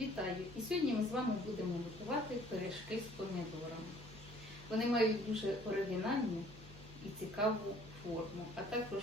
Вітаю! І сьогодні ми з вами будемо готувати пиріжки з помідорами. Вони мають дуже оригінальну і цікаву форму, а також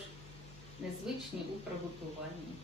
незвичні у приготуванні.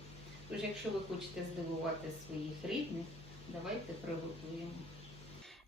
Тож, якщо ви хочете здивувати своїх рідних, давайте приготуємо.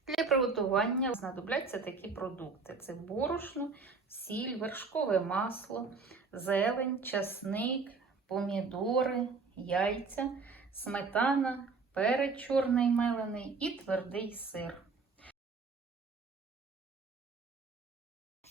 Для приготування знадобляться такі продукти: це борошно, сіль, вершкове масло, зелень, часник, помідори, яйця, сметана, перець чорний мелений і твердий сир.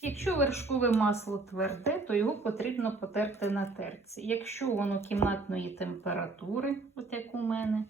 Якщо вершкове масло тверде, то його потрібно потерти на терці. Якщо воно кімнатної температури, от як у мене,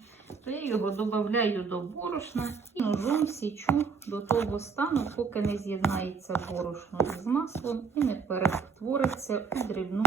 то я його додаю до борошна і ножом січу до того стану, поки не з'єднається борошно з маслом і не перетвориться у дрібну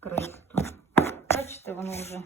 крихту. Бачите, воно вже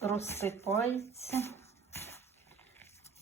розсипається,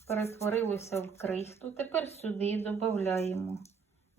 перетворилося в крихту. Тепер сюди додаємо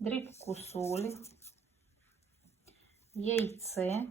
дрібку солі, яйце,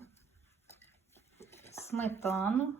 сметану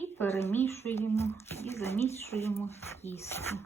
і перемішуємо і замішуємо тісто.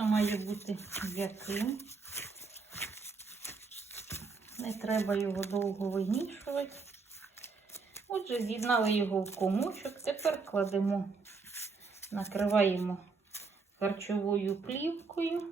Тісто має бути м'яким. Не треба його довго вимішувати. Отже, з'єднали його в комочок. Тепер кладемо, накриваємо харчовою плівкою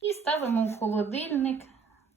і ставимо в холодильник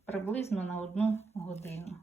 приблизно на одну годину.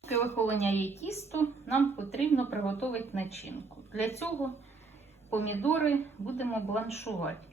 Поки вихолоняє тісто, нам потрібно приготувати начинку. Для цього помідори будемо бланшувати.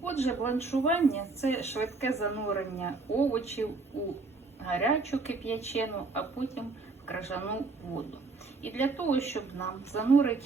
Отже, бланшування це швидке занурення овочів у гарячу кип'ячену, а потім в крижану воду. І для того, щоб нам занурити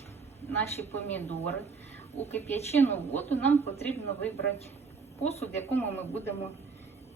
наші помідори у кип'ячену воду, нам потрібно вибрати посуд, в якому ми будемо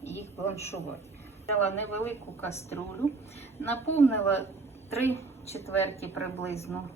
їх бланшувати. Взяла невелику каструлю, наповнила 3 четверті приблизно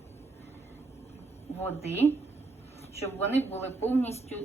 води, щоб вони були повністю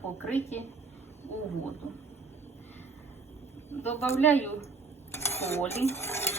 покриті у воду. Добавляю солі.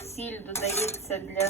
Сіль додається для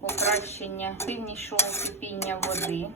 покращення сильнішого кипіння води.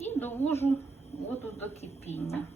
І довожу воду до кипіння.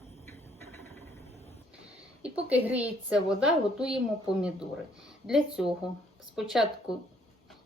І поки гріється вода, готуємо помідори. Для цього спочатку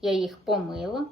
я їх помила.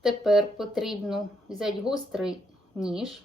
Тепер потрібно взяти гострий ніж.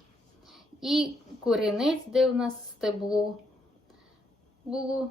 І корінець, де в нас стебло було,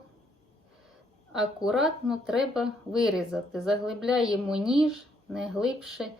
акуратно треба вирізати. Заглибляємо ніж не глибше,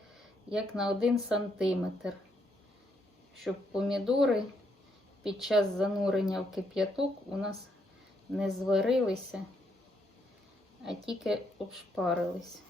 як на 1 см, щоб помідори під час занурення в кип'яток у нас не зварилися, а тільки обшпарились.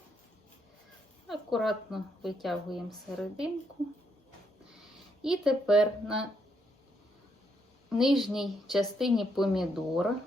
Акуратно витягуємо серединку. І тепер на нижній частині помідора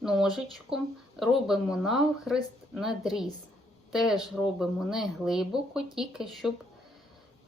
ножичком робимо навхрест надріз. Теж робимо не глибоко, тільки щоб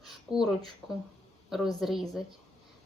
шкурочку розрізати.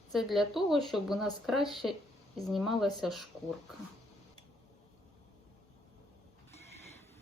Це для того, щоб у нас краще знімалася шкурка.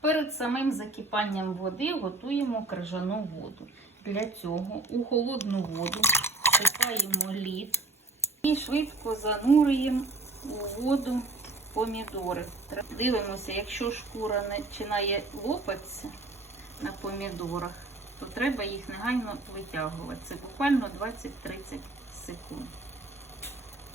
Перед самим закипанням води готуємо крижану воду. Для цього у холодну воду всипаємо лід і швидко занурюємо у воду помідори. Дивимося, якщо шкура починає лопатися на помідорах, то треба їх негайно витягувати. Це буквально 20-30 секунд.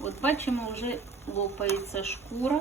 От бачимо, вже лопається шкура,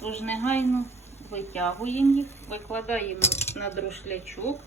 тож негайно витягуємо їх, викладаємо на друшлячок,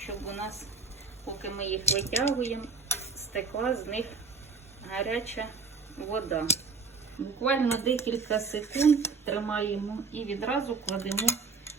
щоб у нас, поки ми їх витягуємо, стекла з них гаряча вода. Буквально декілька секунд тримаємо і відразу кладемо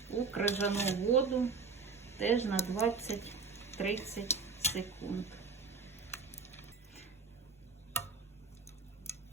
у крижану воду теж на 20-30 секунд.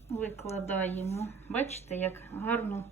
Викладаємо, бачите, як гарно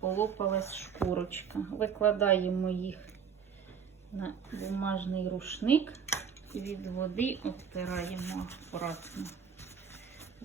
полопалась шкурочка. Викладаємо їх на бумажний рушник від води обтираємо акуратно.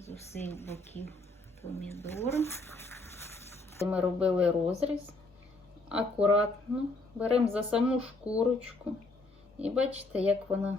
з усіх боків помідори. Ми робили розріз акуратно, беремо за саму шкурочку і бачите, як вона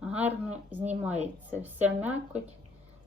гарно знімається. Вся м'якоть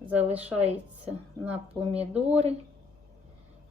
залишається на помідорі,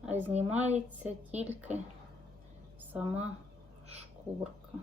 а знімається тільки сама шкурка.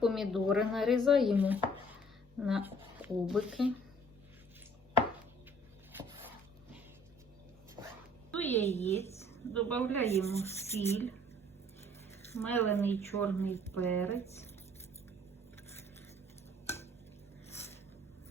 Помідори нарізаємо на кубики. До яєць додаємо сіль, мелений чорний перець,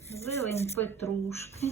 зелень петрушки,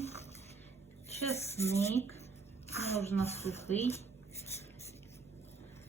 чесник, можна сухий,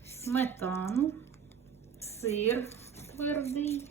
сметану, сир твердий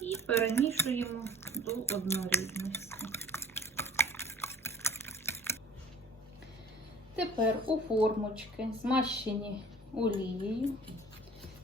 і перемішуємо до однорідності. Тепер у формочки, змащені олією,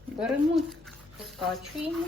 беремо, розкачуємо,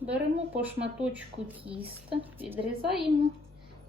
беремо по шматочку тіста, відрізаємо,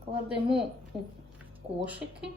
кладемо у кошики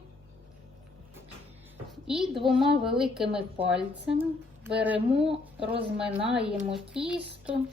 і двома великими пальцями беремо, розминаємо тісто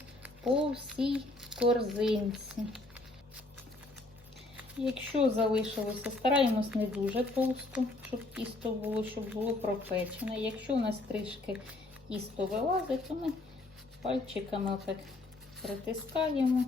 по всій корзинці. Якщо залишилося, стараємось не дуже товсто, щоб тісто було, щоб було пропечене. Якщо у нас трішки тісто вилазить, то ми пальчиками отак притискаємо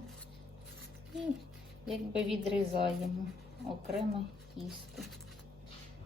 і якби відрізаємо окремо тісто.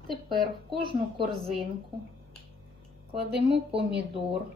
Тепер в кожну корзинку кладемо помідор,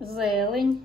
зелень.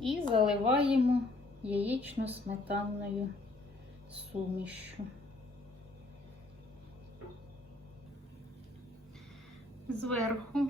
І заливаємо яєчно-сметанною сумішю. Зверху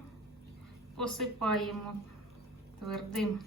посипаємо твердим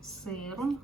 сиром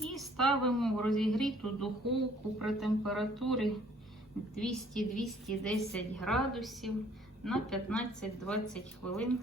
і ставимо в розігріту духовку при температурі 200-210 градусів на 15-20 хвилин,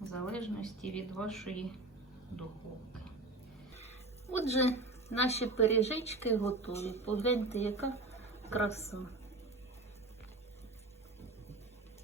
в залежності від вашої духовки. Отже, наші пиріжечки готові. Погляньте, яка краса.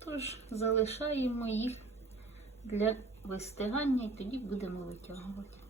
Тож залишаємо їх для вистигання і тоді будемо витягувати.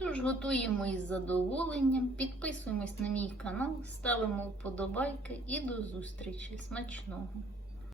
Тож готуємо із задоволенням, підписуємось на мій канал, ставимо вподобайки і до зустрічі. Смачного!